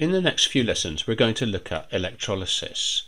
In the next few lessons we're going to look at electrolysis.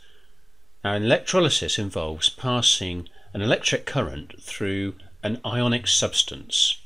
Now electrolysis involves passing an electric current through an ionic substance.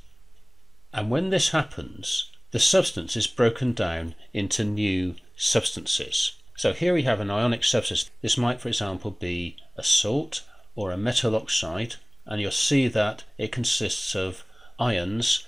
And when this happens, the substance is broken down into new substances. So here we have an ionic substance. This might, for example, be a salt or a metal oxide, and you'll see that it consists of ions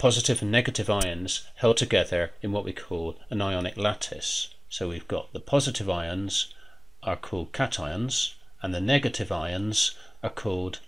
positive and negative ions held together in what we call an ionic lattice. So we've got the positive ions are called cations and the negative ions are called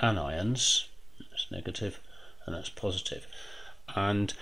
anions. That's negative and that's positive. And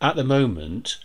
at the moment,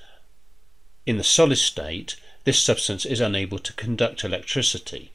in the solid state, this substance is unable to conduct electricity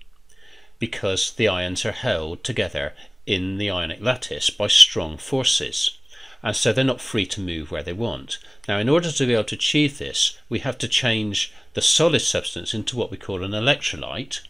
because the ions are held together in the ionic lattice by strong forces and so they're not free to move where they want. Now in order to be able to achieve this we have to change the solid substance into what we call an electrolyte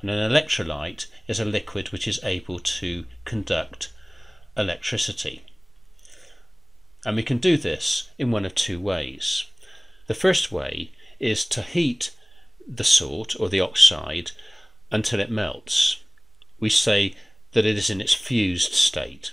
and an electrolyte is a liquid which is able to conduct electricity. And we can do this in one of two ways. The first way is to heat the salt or the oxide until it melts. We say that it is in its fused state.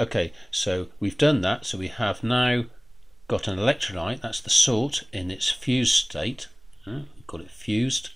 Okay, so we've done that. So we have now got an electrolyte, that's the salt in its fused state. Hmm, we call it fused.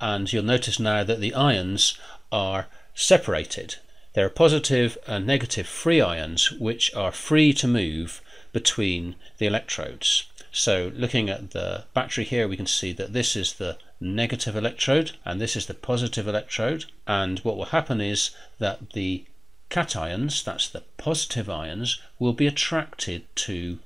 And you'll notice now that the ions are separated. There are positive and negative free ions which are free to move between the electrodes. So looking at the battery here we can see that this is the negative electrode and this is the positive electrode and what will happen is that the cations, that's the positive ions, will be attracted to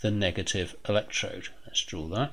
the negative electrode. Let's draw that.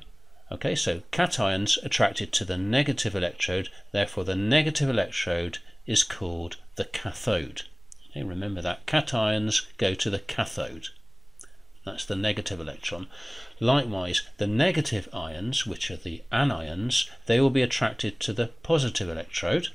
Okay, so cations attracted to the negative electrode, therefore the negative electrode is called the cathode. Okay, remember that cations go to the cathode. That's the negative electron. Likewise, the negative ions, which are the anions, they will be attracted to the positive electrode.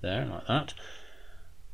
There, like that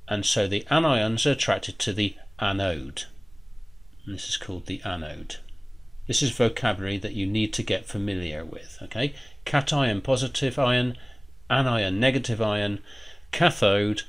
and so the anions are attracted to the anode. And this is called the anode. This is vocabulary that you need to get familiar with. Okay, cation positive ion, anion negative ion, cathode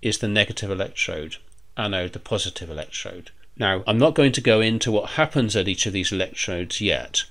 is the negative electrode, anode the positive electrode. Now, I'm not going to go into what happens at each of these electrodes yet.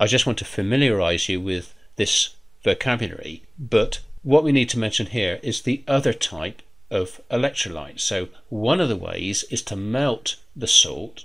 I just want to familiarize you with this vocabulary. But what we need to mention here is the other type of electrolytes. So one of the ways is to melt the salt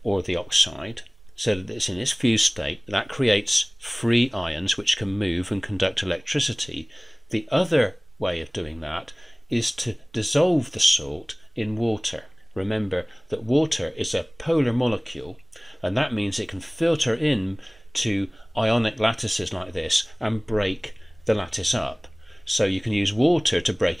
or the oxide so that it's in its fused state. That creates free ions which can move and conduct electricity. The other way of doing that is to dissolve the salt in water. Remember that water is a polar molecule and that means it can filter in to ionic lattices like this and break the lattice up. So you can use water to break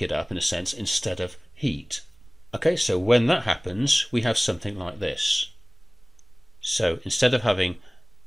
it up in a sense instead of heat. Okay, so when that happens, we have something like this. So instead of having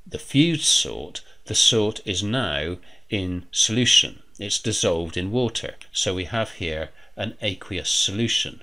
the fused salt, the salt is now in solution. It's dissolved in water. So we have here an aqueous solution.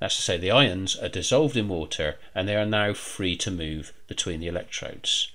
That's to say the ions are dissolved in water and they are now free to move between the electrodes.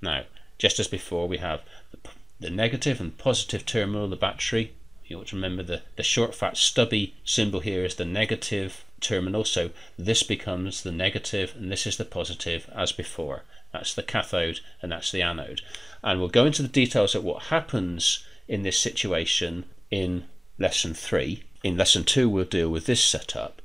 Now, just as before, we have the the negative and positive terminal of the battery. You ought to remember the, the short fat stubby symbol here is the negative terminal, so this becomes the negative and this is the positive as before. That's the cathode and that's the anode. And we'll go into the details of what happens in this situation in lesson 3. In lesson 2 we'll deal with this setup.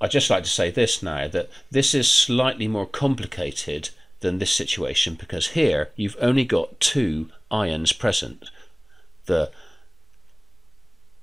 I'd just like to say this now, that this is slightly more complicated than this situation because here you've only got two ions present. The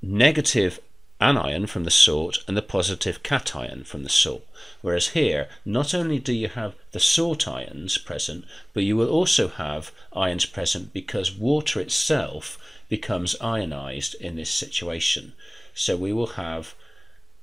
negative anion from the salt and the positive cation from the salt. Whereas here, not only do you have the salt ions present, but you will also have ions present because water itself becomes ionized in this situation. So we will have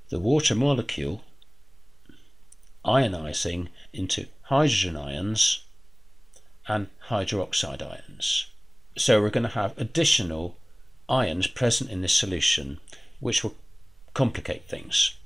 the water molecule ionizing into hydrogen ions and hydroxide ions. So we're going to have additional ions present in this solution which will complicate things.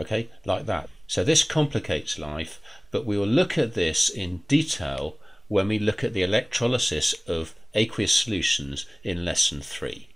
Okay, like that. So this complicates life, but we will look at this in detail when we look at the electrolysis of aqueous solutions in lesson 3.